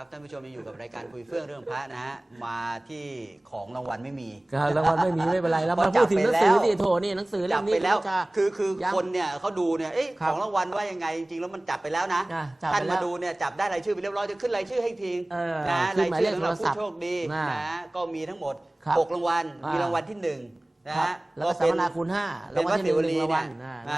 ครับท่านผู้ชมยังอยู่กับรายการคุยเฟื่องเรื่องพระนะฮะมาที่ของรางวัลไม่มีครับรางวัลไม่มีไม่เป็นไรแล้วเพมาราะพูดถึงหจันับงไปสือแล้วที่โถนี่หนังสือเล่จับมไปนี้แล้วคุณชาคือคือยังคนเนี่ยเขาดูเนี่ยเอ๊ะครัขบองรางวัลว่ายังไงจริงๆแล้วมันจับไปแล้วนะอะจับไปท่านแล้มาวดูเนี่ยจับได้รายชื่อไปเรียบร้อยจะขึ้นรายชื่อให้ทีเออนะขึ้รานยหมายชื่อเลขสำหรับโทรศัผู้พท์โชคดีน่ะนะก็มีทั้งหมดครับหกรางวัลอ่ามีมีรางวัลที่หนึ่งนะครับฮะแล้วก็สัเป็มมนาคูณห้าเป็นวัดที่ศิวหลีนึ่งรางวัเนี่ยลนะอ่า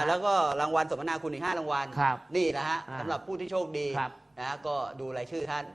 นะแล้วก็รางวัลสมนาคุณอีกห้ารางวัลครับนี่นะฮะอ่าสำหรับผู้ที่โชคดีครับนะฮะก็ดูรายชื่อท่าน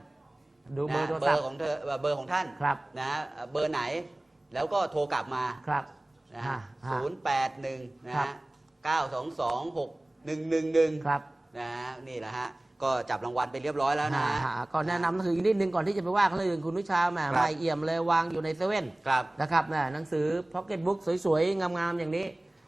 ดูเบอร์นะโทรเบศัอพท์ร์ของเธอเบอร์ของท่านครับ นะฮะเบอร์ไหนแล้วก็โทรกลับมาครับ นะอ่าฮะอ่าศูนย์แปดหนึ่งนะครัฮะบ เก้าสองสองหกหนึ่งหนึ่งหนึ่งครับนะฮะนี่แหละฮะก็จับรางวัลไปเรียบร้อยแล้วนะฮะ อ่าก่อนแนะนำหนังสืออีกนิดนึงก่อนที่จะไปว่าเขาเลยคุณนุชาแหมครับ ไม่เอี่ยมเลยวางอยู่ในเซเว่นครับ นะครับนะหนังสือพ็อกเก็ตบุ๊กสวยๆ งามๆ อย่างนี้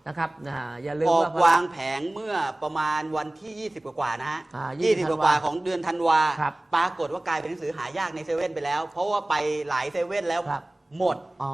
นะครับนะอย่าลืมออกว่า วางแผงเมื่อประมาณวันที่ 20 กว่าๆนะฮะอ่ายี่สิบธันกว่าๆของเดือนธันวาครับปรากฏว่ากลายเป็นหนังสือหายากในเซเว่นไปแล้ว เพราะว่าไปหลายเซเว่นแล้วครับ หมดอ๋อ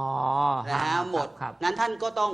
นะฮะครับหมด ครับนั้นท่านก็ต้อง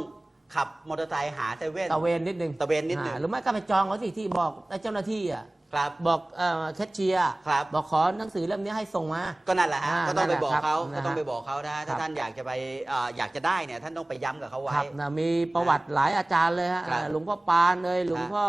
ขับมอเตอร์ไซค์หาเซเว่น ตะเวนนิดนึงตะเวนนิดหนึ่งอ่าหรือไม่ก็ไปจองเขาสิที่บอกเจ้าหน้าที่อะ ครับ บอกเอ่อแคชเชียร์ครับ บอกขอหนังสือเล่มนี้ให้ส่งมา ก็นั่นแหละฮะอ่าก็ต้องไปบอกเขานั่นแหละครับก็ต้องไปบอกเขานะฮะถ้าครับ ท่านอยากจะไปเอ่ออยากจะได้เนี่ยท่านต้องไปย้ำกับเขาไว้ครับนะมีประวัติหลายอาจารย์เลยฮะครับอ่าหลวงพ่อปานเลยหลวงพ่อ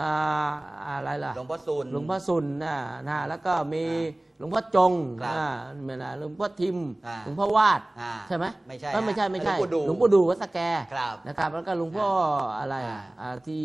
อ่าอะไรล่ะหลวงพ่อซุน หลวงพ่อสุนนะนะแล้วก็มีอ่าหลวงพ่อจงครับอ่าไม่นะหลวงพ่อทิมอ่าหลวงพ่อวาดอ่าใช่ไหมไม่ใช่เอ้ยไม่ใช่ฮะไม่ใช่หลวงปู่ดูหลวงพ่อดูวัดสแกครับนะครับ แล้วก็หลวงพ่ออะไรอะอ่า อ่าที่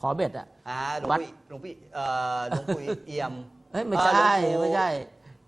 ขอเบ็ดอะ อ่าหลวงวัด พี่หลวงพี่เอ่อหลวงปู่เอี่ยมเอ้ยไม่เอ่อใช่หลวงปู่ ไม่ใช่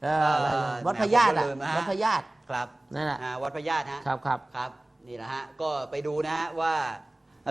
เอ่ออะไรเอ่อวัดพญาตอะผมก็ลืมนะฮะ วัดพญาตครับนั่นแหละอ่าวัดพระญาติฮะ ครับครับ ครับนี่นะฮะก็ไปดูนะฮะว่า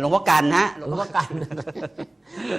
หลวงพ่อกันนะฮะหลวงพ่อกัน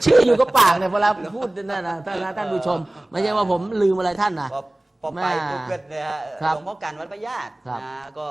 ชื่ออยู่กับปากเนี่ยเวลาพูดนั่นนะท่านนะท่านผู้ชม ไม่ใช่ว่าผมลืมอะไรท่านนะพอพอไปแม่ปุ๊บก็เนี่ยฮะครับหลวงพ่อกันวัดพระญาติครับนะก็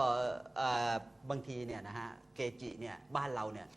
เอ่อบางทีเนี่ยนะฮะเกจิเนี่ยบ้านเราเนี่ย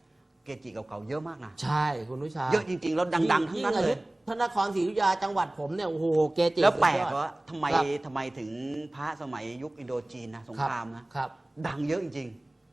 เกจิเก่าๆเยอะมากนะใช่คุณนุชาเยอะจริงๆแล้วดังๆทั้งนั้นยิ่เลอายพระนครศรีอยุธยาจังหวัดผมเนี่ยโอ้โหเกจิแล้วแปลกสุดยอดว่าทำไมครับทำไมถึงพระสมัยยุคอินโดจีนนะสงครามนะครับดังเยอะจริง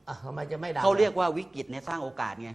อะทำไมจะไม่ดัๆงเขาเรียกว่าวิกฤตเนี่ยสร้างโอกาสไง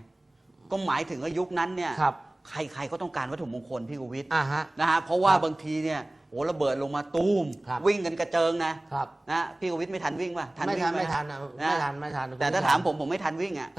ก็หมายถึงว่ายุคนั้นเนี่ยครับ ใครๆก็ต้องการวัตถุมงคลพี่กวิทย์อ่าฮะ นะฮะเพราะว่าครับบางทีเนี่ยโอ้ระเบิดลงมาตูมครับ วิ่งกันกระเจิงนะครับ นะพี่กวิทย์ไม่ทันวิ่งป่ะไม่วิ่งทันหไม่ทันนะนะไม่ทันไม่ทันแต่ถ้าถามผมผมไม่ทันวิ่งอะ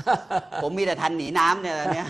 ผมมีแต่ทันหนีน้ำเนี่ยเนี่ย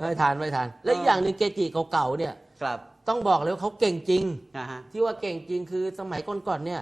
ไม่ทันไม่ทัน และอีกอย่างหนึ่งเกจิเก่าๆเนี่ย ครับต้องบอกเลยว่าเขาเก่งจริง นะฮะ ที่ว่าเก่งจริงคือสมัยก่อนๆเนี่ย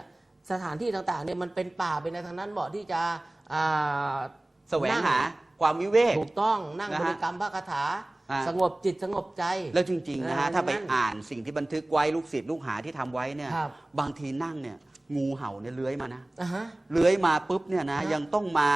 สถานที่ต่างๆเนี่ยมันเป็นป่าเป็นอะไรทางนั้นเหมาะที่จะอ่าแสวงหาความวิเวก ถูกต้องนั่งนะบฮะริกรรมพระคาถา อ่า สงบจิตสงบใจ แล้วจริงๆนะฮะเออถ้าไปนั่นอ่านสิ่งที่บันทึกไว้ลูกศิษย์ลูกหาที่ทำไว้เนี่ยครับ บางทีนั่งเนี่ยงูเห่าเนี่ยเลื้อยมานะ อ่าฮะ เลื้อยมาปุ๊บเนี่ยนะฮะยังต้องมา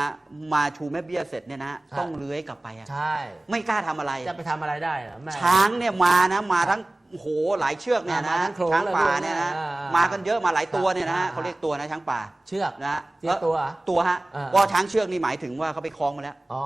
มาชูแม่เบี้ยเสร็จเนี่ยนะครับต้องเลื้อยกลับไปอะใช่ ไม่กล้าทำอะไร จะไปทำอะไรได้เหรอแม่ ช้างเนี่ยมานะมาทั้งโอ้โหหลายเชือกเนี่ยมานะทั้งโขลงช้างป่าเลยเนี่ยนะอ่าอ่า มากันเยอะมาหลายตัวครับเนี่ยนะฮะอ่าเขาเรียกตัวนะช้างป่าเชือกนะฮะเชือกตัวเหรอ ตัวฮะอ่าก็ช้างเชือกนี่หมายถึงว่าเขาไปคล้องมาแล้ว อ๋อ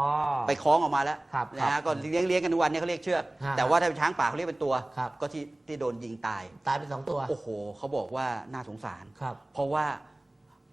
ไปคล้องออกมาแล้วครับนะฮะครับก็เลี้ยงเลี้ยงกันทุกวันเนี่ยเขาเรียกเชือก ฮะแต่ว่าถ้าเป็นช้างป่าเขาเรียกเป็นตัว ครับ ก็ที่ที่โดนยิงตาย ตายไปสองตัว โอ้โหเขาบอกว่าน่าสงสาร ครับ เพราะว่า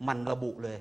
มันระบุเลย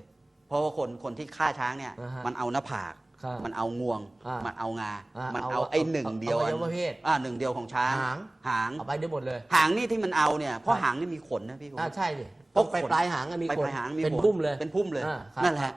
เพราะว่าคนคนที่ฆ่าช้างเนี่ย อ่าฮะมันเอาหน้าผาก ครับมันเอางวง อ่ามัมันเอางา อ่ามันเอาเอาไอ้หนึ่งเอาเดียวอวัยวะเพศอ่าหนึ่งเดียวของช้างหาง หาง เอาไปได้หมดเลย หางนี่ที่มันเอาเนี่ยเพราะครับหางนี่มีขนนะพี่คุณอ่าใช่ดิเพราะต้องไปขนปลายหางอะมีไปขนปลายหางมีเป็นขพุ่มเลย เป็นพุ่มเลยอ่าครับนั่นแหละ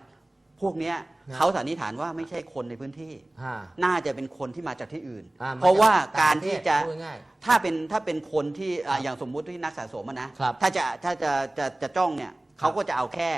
พวกเนี้ยนะ เขาสันนิษฐานว่าไม่ใช่คนในพื้นที่ อ่า น่าจะเป็นคนที่มาจากที่อื่น อ่เพราะว่าต่การปะเทที่ศจะพูดง่าย ถ้าเป็นถ้าเป็นคนที่อ่าครับอย่างสมมุติที่นักสะสมอะนะครับถ้าจะถ้าจะจะจะจ้องเนี่ยเขาก็จะเอาแค่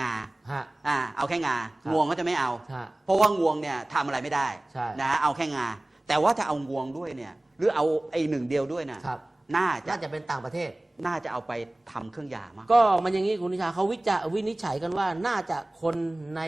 งาฮะ อ่าเอาแค่งาครับ งวงเขาจะไม่เอา ฮะ เพราะว่างวงเนี่ยทำอะไรไม่ได้ใช่นะเอาแค่งา แต่ว่าถ้าเอางวงด้วยเนี่ย หรือเอาไอ้หนึ่งเดียวด้วยนะครับ น่าจะน่าจะเป็นต่างประเทศ น่าจะเอาไปทำเครื่องยามากก็มันอย่างนี้คุณนิชาเขาวิจารวินิจฉัยกันว่าน่าจะคนใน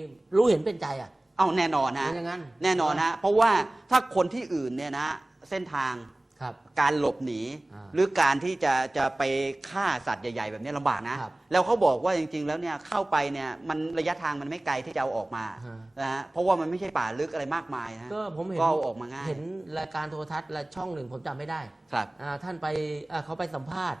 รู้เห็นเป็นใจอะเอาแน่นอนนะ เป็นอย่างนั้น แน่นอนนะ เพราะว่าถ้าคนที่อื่นเนี่ยนะ เส้นทาง ครับ การหลบหนี อ่าหรือการที่จะจะไปฆ่าสัตว์ใหญ่ๆ แบบนี้ลำบากนะ ครับแล้วเขาบอกว่าจริงๆแล้วเนี่ยเข้าไปเนี่ยมันระยะทางมันไม่ไกลที่จะเอาออกมาฮะ นะฮะเพราะว่ามันไม่ใช่ป่าลึกอะไรมากมายนะก็ผมเห็นก็เอาออกมาง่าย เห็นรายการโทรทัศน์และช่องหนึ่งผมจำไม่ได้ครับ อ่าท่านไปอ่าเขาไปสัมภาษณ์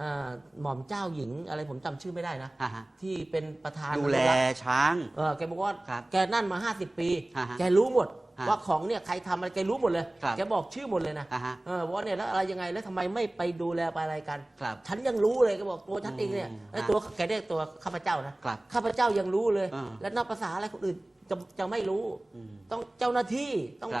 อ่าหม่อมเจ้าหญิงอะไรผมจำชื่อไม่ได้นะ อ่าฮะ ที่เป็นประธานดูแลช้าง เออแกบอกว่าครับแกนั่นมา 50 ปี อ่าฮะ แกรู้หมด ฮะว่าของเนี่ยใครทำอะไรแกรู้หมดเลยครับ แกบอกชื่อหมดเลยนะอ่าฮะ เออว่าเนี่ยแล้วอะไรยังไงแล้วทำไมไม่ไปดูแลไปอะไรกัน ครับ ฉันยังรู้เลยแกบอกตัวฉันเองเนี่ยอืมไอ้ตัวแกเรียกตัวข้าพเจ้านะครับข้าพเจ้ายังรู้เลย อ่า แล้วนับภาษาอะไรคนอื่นจะจะไม่รู้ อืม ต้องเจ้าหน้าที่ต้องครั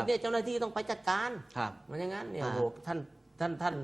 บ เนี่ยเจ้าหน้าที่ต้องไปจัดการ ครับ มันอย่างนั้นเนี่ยอ่าโอ้โหท่านท่านท่าน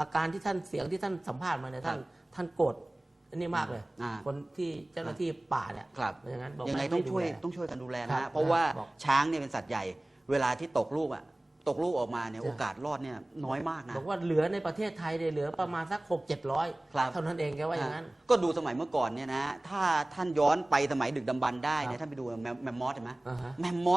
อาการที่ท่านเสียงที่ท่านสัมภาษณ์มาเนี่ยท่านท่านโกรธอั นนี้มากเลย อ่าคนที่เจ้าหน้าที่ป่าเนี่ยครับมันอย่างนั้นบอกยังไงม่ต้องช่วยดูแล ต้องช่วยกันดูแลครันะบเพราะว่าบอกช้างเนี่ยเป็นสัตว์ใหญ่ เวลาที่ตกลูกอะ ตกลูกออกมาเนี่ยใช่โอกาสรอดเนี่ยน้อยมากนะบอกว่าเหลือในประเทศไทยเนี่ยเหลือประมาณสักหกเจ็ดร้อยครับเท่านั้นเองแกว่าอย่างนั้น ก็ดูสมัยเมื่อก่อนเนี่ยนะถ้าท่านย้อนไปสมัยดึกดำบรรพ์ได้เนี่ครัยบท่านไปดูแมมแมมมอสเห็นไหมอ่าฮะแมมมอ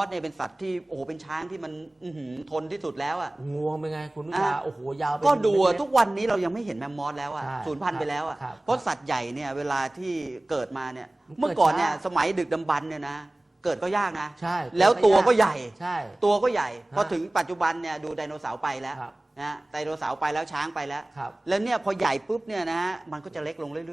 สเนี่ยเป็นสัตว์ที่โอ้โหเป็นช้างที่มันอื้อหือทนที่สุดแล้วอะงวงเป็นไงคุณนุชาอะโอ้โหยาวเป็นก็ดูอะเม็ทุกวันนี้เรายังไม่เห็นแมมมอสแล้วอะใช่สูญพันธุ์ไปแล้วอะครับเพราะสัตว์ใหญ่เนี่ยเวลาที่เกิดมาเนี่ยมันเกิดเมื่อก่อนเนี่ยช้าสมัยดึกดำบรรพ์เนี่ยนะ เกิดก็ยากนะ ใช่แล้วตัวก็ใหญ่ ใช่ ตัวก็ใหญ่ฮะพอถึงปัจจุบันเนี่ยดูไดโนเสาร์ไปแล้วครับนะไดโนเสาร์ไปแล้วช้างไปแล้ว ครับ แล้วเนี่ยพอใหญ่ปุ๊บเนี่ยนะฮะมันก็จะเล็กลงเ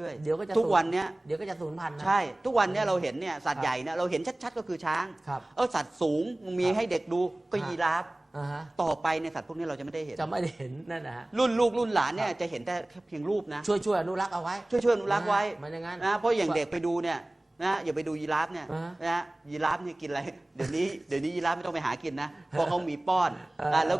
รื่อยเดี๋ยวก็จะทุกวันเนี้ยเดี๋ยวก็จะสูญพันธุ์นะ ใช่ ทุกวันเนี่ยเราเห็นเนี่ยสัตครัว์บ ใหญ่เนี่ยเราเห็นชัดๆก็คือช้าง ครับ เออสัตว์สูงมีครับ ให้เด็กดูก็ฮะยีราฟอ่าฮะต่อไปในยสัตว์พวกนี้เราจะไม่ได้เห็น จะไม่ได้เห็นนั่นนะฮะ รุ่นลูกรุ่นหลานเนี่คยรับจะเห็นแต่เพียงรูปนะช่วยช่วยอนุรักษ์เอาไว้ช่วยช่วยอนุรักษ์ไว้ มันอย่างนั้น นะเพราะอย่างเด็กไปดูเนี่ย นะอย่าไปดูยีราฟเนี่ยอ่าฮะนะยีราฟเนี่ยกินอะไร เดี๋ยวนี้เดี๋ยวนี้ยีราฟไม่ต้องไปหากินนะเพราะเขามีป้อนนะแล้ว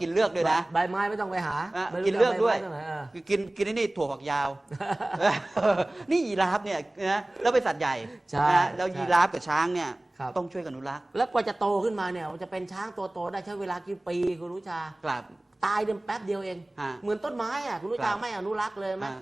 กินเลือกด้วยนะใบไม้ไม่ต้องไปหาอะไม่รู้กินเลือกด้วยจะาใบไม้ตรงไหนอะคือกินกินไอ้นี่ถั่วฝักยาว นี่ยีราฟเนี่ยนะแล้วเป็นสัตว์ใหญ่ใช่นะแล้วใช่ยีราฟกับช้างเนี่ยครับต้องช่วยกันอนุรักษ์แล้วกว่าจะโตขึ้นมาเนี่ยมันจะเป็นช้างตัวโตได้ใช้เวลากี่ปีคุณรู้ชากลับ ตายเดิมแป๊บเดียวเอง ฮะเหมือนต้นไม้อะคุณรู้ครัชาบไม่อนุรักษ์เลยไหมฮะ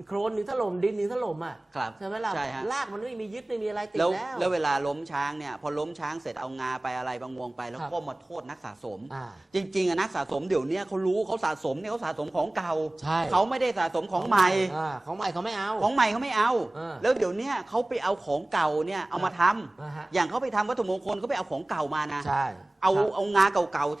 โครนหนึ่งถล่มดินหนึ่งถล่มอะครับใช่ไหมล่ะใช่ฮะ รากมันไม่มียึดไม่มีอะไรติดแล้วแล้วแล้วเวลาล้มช้างเนี่ย พอล้มช้างเสร็จเอางาไปอะไรบางวงไป แล้วครับ ก็มาโทษนักสะสม อ่า จริงๆอะนักสะสมเดี๋ยวเนี้เขารู้เขาสะสมเนี่ยเขาสะสมของเก่าใช่ เขาไม่ได้สะสมของใหม่อ่าของใหม่เขาไม่เอา ของใหม่เขาไม่เอา เออแล้วเดี๋ยวเนี้ยเขาไปเอาของเก่าเนี่ยเอามาทำอ่าฮะ อย่างเขาไปทำวัตถุมงคลเขาไปเอาของเก่ามานะ ใช่ เอาครับ เอางาเก่าๆ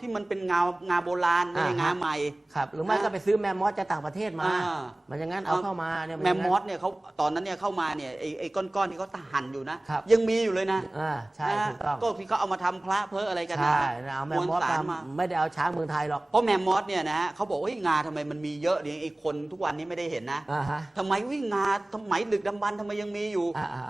ที่มันเป็นงางาโบราณไม่ใช่อ่าฮะงาใหม่ ครับหรือไม่นะก็ไปซื้อแมมมอสจากต่างประเทศมา อ่ามันอย่างนั้นเอาเข้ามาเนี่ยแมนมย่างมนั้นอสเนี่ยเขาตอนนั้นเนี่ยเข้ามาเนี่ยไอ้ไอ้ก้อนๆที่เขาหั่นอยู่นะ ครับ ยังมีอยู่เลยนะอ่าใช่นะถูกต้องก็ที่เขาเอามาทำพระเพออะไรกันนะใช่นะเอาแมมมอสวลสารมามา ไม่ได้เอาช้างเมืองไทยหรอกเพราะแมมมอสเนี่ยนะฮะเขาบอกว่าเฮ้ยงาทำไมมันมีเยอะเดี๋ยวไอ้คนทุกวันนี้ไม่ได้เห็นนะอ่าฮะทำไมวิ่งงาทำไมดึกดำบรรพ์ทำไมยังมีอยู่ อ่าอ่า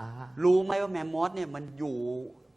อ่า รู้ไหมว่าแมมมอสเนี่ยมันอยู่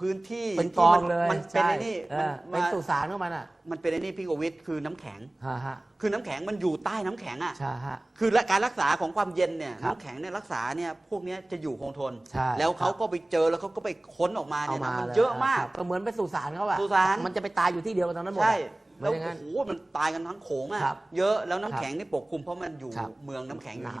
พื้นที่เป็นกที่องมันเลยมันเป็นใช่ไอ้นี่เอมันอเป็นมาสุสานของมันอะมันเป็นไอ้นี่พี่โกวิทคือน้ำแข็งฮ่าฮะคือน้ำแข็งมันอยู่ใต้น้ำแข็งอะ ใช่ฮะ คือการรักษาของความเย็นเนี่ยครับน้ำแข็งเนี่ยรักษาเนี่ยพวกเนี้ยจะอยู่คงทน ใช่แล้วเขาครับก็ไปเจอแล้วเขาก็ไปค้นออกมาเอาเนี่ยมานะมันลเยอะมาก ครับก็เหมือนเป็นสุสานเขาอะสุสาน มันจะไปตายอยู่ที่เดียวกันตอนนั้นหมดอะใช่มั แล้วนอย่างนั้นโอ้โหมันตายกันทั้งโขงอะครับเยอะแล้วน้ำครับแข็งนี่ปกคลุมเพราะมันอยู่ครับ เมืองน้ำแข็งอยู่หนาวหิ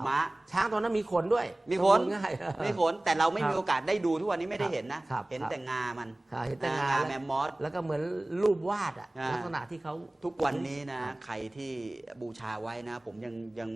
มะ ช้างตัวนั้นมีขนด้วยมีขน ง่าย ไม่ขนแต่เราไม่ครับมีโอกาสได้ดูทุกวันนี้ไม่ได้ครับเห็นนะ ครับเห็นครับ แต่งามันค่ะเห็นแต่งางาแล้วแมมมอส แล้วก็เหมือนรูปวาดอะอ่า ลักษณะที่เขา ทุกวันนี้นะใครที่บูชาไว้นะ ผมยังยัง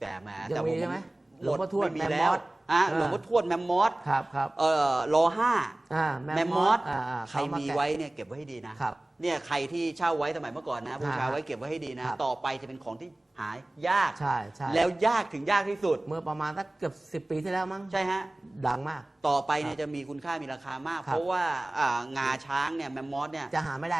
แต่แหมยังแต่มีผมใช่ไหมหลหมวงดพ่อทวดไม่มีแมมแล้มวอสอะอ่า หลวงพ่อทวดแมมมอสครับครับเอ่อรอห้าอ่าแมมมอสอ่าอ่าใครเขาามีแกะไว้เนี่ยเก็บไว้ให้ดีนะครับ เนี่ยใครที่เช่าไว้สมัยเมื่อก่อนนะบูชาอ่าไว้เก็บไว้ให้ดีนะ ครับ ต่อไปจะเป็นของที่หายาก ใช่ใช่แล้วยากถึงยากที่สุด เมื่อประมาณสักเกือบสิบปีที่แล้วมั้งใช่ฮะ ดังมาก ต่อไปเนี่ยจะมีคุณค่ามีราคามาก ครับ เพราะว่าอ่างาช้างเนี่ยแมมมอสเนี่ย จะหาไม่ได้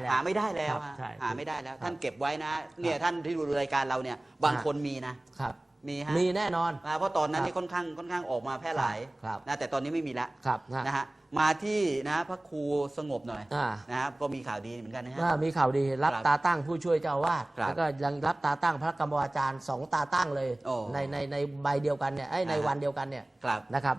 แล้ว หาไม่ได้แล้วครับฮะใช่หาไม่ได้แล้ว ครับท่านเก็บไว้นะ เนี่ยท่านที่ดูรายการเราเนี่ย บางฮะคนมีนะ ครับ มีฮะมีแน่นอน นะเพราะตอนนั้นครับ นี่ค่อนข้างค่อนข้างออกมาแพร่หลายครับนะแต่ตอนนี้ไม่มีแล้วครับนะนะฮะ มาที่นะพระครูสงบหน่อยอ่า นะครับก็มีข่าวดีเหมือนกันนะฮะ ว่ามีข่าวดีรับครับตาตั้งผู้ช่วยเจ้าอาวาสครับแล้วก็ยังรับตาตั้งพระกรรมวาจารย์สองตาตั้งเลยโอ้ในในในใบเดียวกันเนี่ยไอ้ยในอ่าฮะ วันเดียวกันเนี่ย ครับนะครับ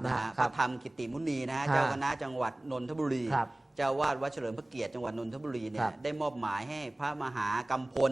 นะนะฮะฮะพครัระบธรรมกิติมุนีนะฮะฮะเจ้าคณะจังหวัดนนทบุรีครับเจ้าวาดวัดเฉลิมพระเกียรติจังหวัดนนทบุรีเนี่ครัยบได้มอบหมายให้พระมหากำพล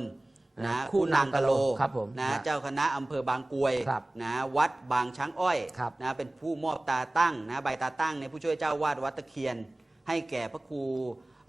นะคู่คู่นางกะโลครับผมนะครับเจ้าคณะอำเภอบางกรวยครับนะวัดบางช้างอ้อยครับนะเป็นผู้มอบตาตั้งนะใบตาตั้งในยผู้ช่วยเจ้าวาดวัดตะเคียน ให้แก่พระครู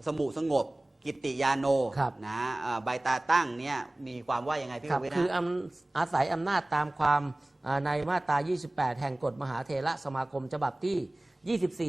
สมุสงบกิติยาโนครับนะอ่าใบตาตั้งเนี่ยมีความว่ายังไงพี่ครับกวิทคือนะอำอาศัยอำนาจตามความอ่าในมาตรา 28 แห่งกฎมหาเถระสมาคมฉบับที่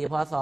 24 พศ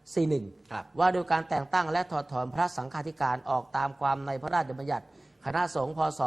2541ครับว่าโดยการแต่งตั้งและถอดถอนพระสังฆาธิการออกตามความในพระราชบัญญัติ คณะสงฆ์พศ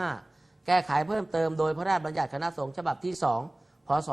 2505 แก้ไขเพิ่มเติมโดยพระราชบัญญัติคณะสงฆ์ฉบับที่ 2 พศ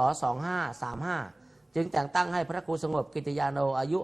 2535 จึงแต่งตั้งให้พระครูสงบกิติยาโนอายุ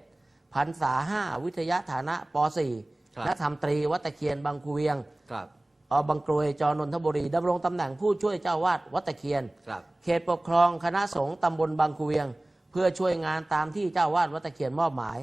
51พันษาห้าวิทยาฐานะปครับ .4 และทำตรีวัดตะเคียนบางคูเวียงครับอบางกรวยจอนนทบุรีดำรงตำแหน่งผู้ช่วยเจ้าวาดวัดตะเคียนครับเขตปกครองคณะสงฆ์ตำบลบางคูเวียง เพื่อช่วยงานตามที่เจ้าวาดวัดตะเคียนมอบหมาย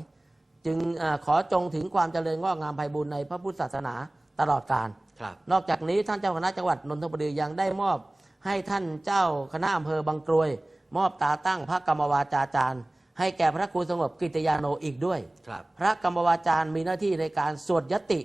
จึงเออขอจงถึงความเจริญงอกงามไพบูรณ์ในพระพุทธศาสนา ตลอดกาลครับ นอกจากนี้ท่านเจ้าคณะจังหวัดนนทบุรียังได้มอบให้ท่านเจ้าคณะอำเภอบางกรวย มอบตาตั้งพระกรรมวาจาจารย์ ให้แก่พระครูสงบกิตยาโนอีกด้วย ครับ พระกรรมวาจารย์มีหน้าที่ในการสวดยติ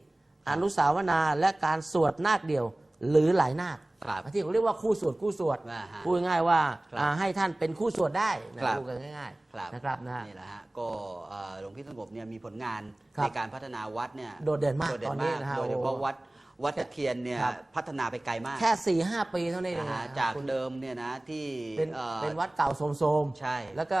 อนุสาวนาและการสวดนาคเดียว หรือหลายนาค ครับที่เขาเรียกว่าคู่สวดคู่สวดอ่าฮะพูดง่ายๆว่าครับอ่าให้ท่านเป็นคู่สวดได้นะครับพูดกันง่ายครับๆนะครับนะฮะนี่แหละฮะก็เอ่อหลวงพี่สงบเนี่ยมีผลงานครับในการพัฒนาวัดเนี่ยโดดเด่นมากโดดเด่ตอนนนี้มากนะฮะโดยเฉพาะโอ้วัดวัดตะเคียนเนี่ยครับ พัฒนาไปไกลมากแค่สี่ห้าปีเท่านี้เองนะฮะนะจากคุณเดิมเนี่ยนะที่เป็นอ่อเป็นวัดเก่าโสมๆใช่แล้วก็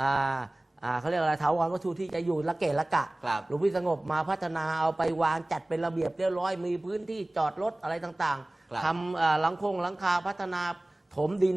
อ่าอ่าเขาเรียกอะไรถาวรวัตถุที่จะอยู่ละเกะละกะครับหลวงพี่สงบมาพัฒนาเอาไปวางจัดเป็นระเบียบเรียบร้อยมีพื้นที่จอดรถอะไรต่าง ครับๆทำอ่าหลังคงหลังคาพัฒนาถมดิน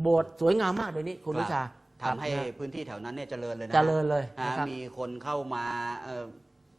โบสถ์สวยงามมากเดี๋ยวนี้คุณครับวิชาทำให้ครับ พื้นที่แถวนั้นเนี่ยเจริญเลยนะเจริญเลยฮะนะครับ มีคนเข้ามาเอ่อ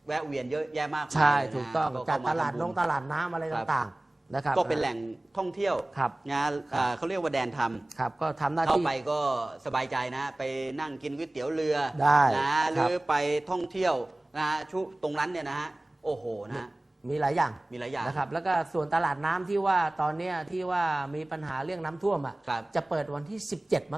แวะเวียนเยอะแยะมากมายใช่เลยนะถูกต้องก็จัดเข้ตลาดทำบุญ ลงตลาดน้ำอะไรครับ ต่างๆนะครับก็เป็นแหล่งท่องเที่ยวครับงานอ่าเขาเรียกว่าแดนธรรม ครับก็ทำหน้าเข้าที่ ไปก็สบายใจนะ ไปนั่งกินก๋วยเตี๋ยวเรือได้นะหครัรืบอไปท่องเที่ยวนะชุตรงนั้นเนี่ยนะฮะโอ้โหนะฮะ มีหลายอย่างมีหลายอย่างนะครับแล้วก็ส่วนตลาดน้ำที่ว่าตอนเนี้ยที่ว่ามีปัญหาเรื่องน้ำท่วมอะครับ จะเปิดวันที่ 17 ม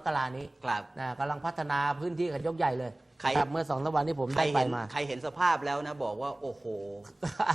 กรานี้ครับ นะกำลังพัฒนาพื้นที่กันยกใหญ่เลยใครครับเมื่อสองสามวันที่ผมใครได้ไปเห็นมา ใครเห็นสภาพแล้วนะบอกว่าโอ้โห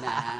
นะฮะ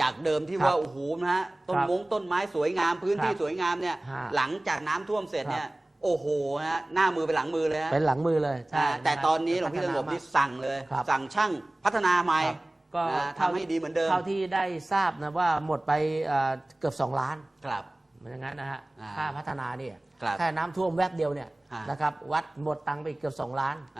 จากเดิมที่ครับว่าโอ้โหนะฮะต้นครับมงต้นไม้สวยงามพื้นที่ครับสวยงามเนี่ย ฮะหลังจากน้ำท่วมเสร็จครับเนี่ยโอ้โหนะฮะหน้ามือไปหลังมือเลยฮะเป็นหลังมือเลยใช่อ่าแต่ะครับตอนนี้หลวงพี่สงบพัฒนานี่สั่งเลย ครับสั่งช่างพัฒนาใหม่ครับ ก็นะเท่าทำให้ดีเหมือนเดิมเท่าที่ได้ทราบนะว่าหมดไปเอ่อเกือบ 2 ล้านครับเหมือนอย่างนั้นนะฮะอ่าค่าพัฒนาเนี่ยครับแค่น้ำท่วมแวบเดียวเนี่ยอ่านนะครับวัดหมดตังค์ไปเกือบ 2 ล้าน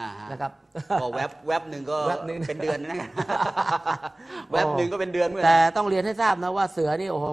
อ่าฮะนะครับก็แวบแวบหนึ่งก็แวบหนึ่งเป็นเดือนนะแวบหนึ่งก็เป็นเดือนเหมือนแต่กันต้องเรียนให้ทราบนะว่าเสือนี่โอ้โห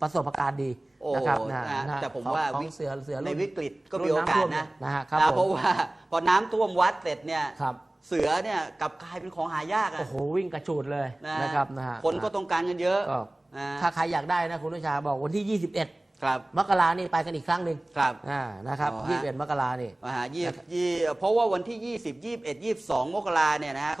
ประสบการณ์ดีโอ้นะครับนะนะนะแต่ผมของว่าของวิเสือเสือในรุ่นวิกฤตก็มีรุ่โอนน้ำกาท่สวมนะนะฮะครับนะผมเพราะว่าพอน้ำท่วมวัดเสร็จเนี่ยครับ เสือเนี่ยกลับกลายเป็นของหายากอะโอ้โหวิ่งกระชูดเลยนะนะครับนะฮะคนก็ต้องการกันเยอะก็นะถ้าใครอยากได้นะคุณนุชาบอกวันที่ 21 ครับ มกรานี่ไปกันอีกครั้งหนึ่งครับอ่านะครับอ๋อฮะ ยี่สิบเอ็ดมกรานี่อ่ายี่ยี่เพราะว่าวันที่ 20 21 22 มกราเนี่ยนะฮะเ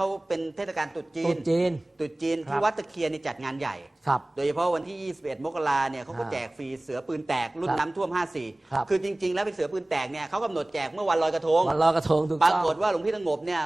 ขาเป็นเทศกาลตรุษจีตุ๊นจีน ตรุษจีนครัที่บ วัดตะเคียนนี่จัดงานใหญ่ ครับ โดยเฉพาะวันที่ 21 มกราเนี่ยเขาก็อ่าแจกฟรีเสือปืนแตกรุ่นครับน้ำท่วม ครับ 54 คือจริง ๆ แล้วเป็นเสือปืนแตกเนี่ยเขากำหนดแจกเมื่อวันลอยกระทง วันลอยกระทงถูกปราต้อง กฏว่าหลวงพี่สงบเนี่ย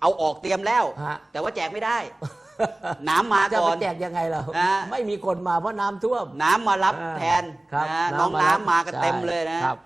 เอาออกเตรียมแล้ว ฮะ แต่ว่าแจกไม่ได้ น้ำมาจะก่ไปอน แจกยังไงเรานะ ไม่มีคนมาเพราะน้ำท่วม น้ำมารับอ่าแทนครับนะน้ำน้องมารับน้ำมากันใช่เต็มเลยนะครับ